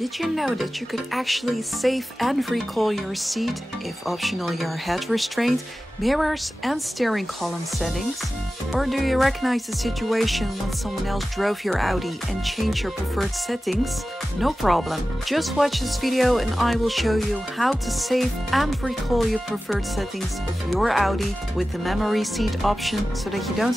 Did you know that you could actually save and recall your seat, if optional your head restraint, mirrors and steering column settings? Or do you recognize the situation when someone else drove your Audi and changed your preferred settings? No problem. Just watch this video and I will show you how to save and recall your preferred settings of your Audi with the memory seat option so that you don't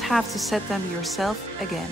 have to set them yourself again.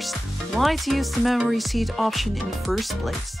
First, why to use the memory seat option in the first place?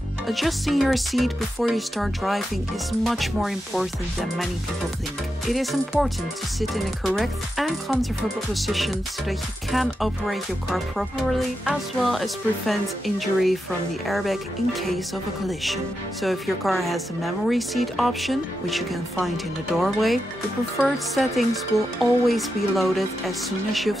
Adjusting your seat before you start driving is much more important than many people think. It is important to sit in a correct and comfortable position so that you can operate your car properly as well as prevent injury from the airbag in case of a collision. So if your car has a memory seat option, which you can find in the doorway, the preferred settings will always be loaded as soon as you've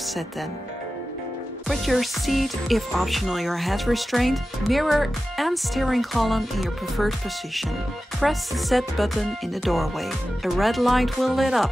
set them. Put your seat, if optional your head restraint, mirror and steering column in your preferred position. Press the set button in the doorway. A red light will lit up.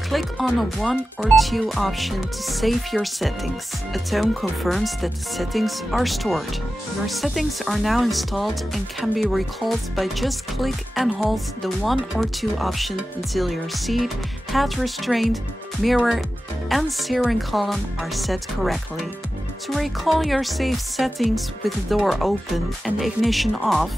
Click on a 1 or 2 option to save your settings. A tone confirms that the settings are stored. Your settings are now installed and can be recalled by just click and hold the 1 or 2 option until your seat, head restraint, mirror and steering column are set correctly. To recall your saved settings with the door open and ignition off,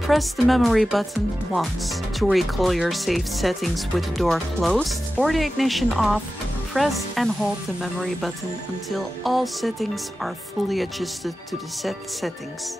press the memory button once. To recall your saved settings with the door closed or the ignition off, press and hold the memory button until all settings are fully adjusted to the set settings.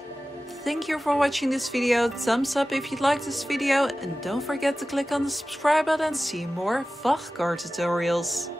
Thank you for watching this video, thumbs up if you liked this video and don't forget to click on the subscribe button to see more VAG car tutorials.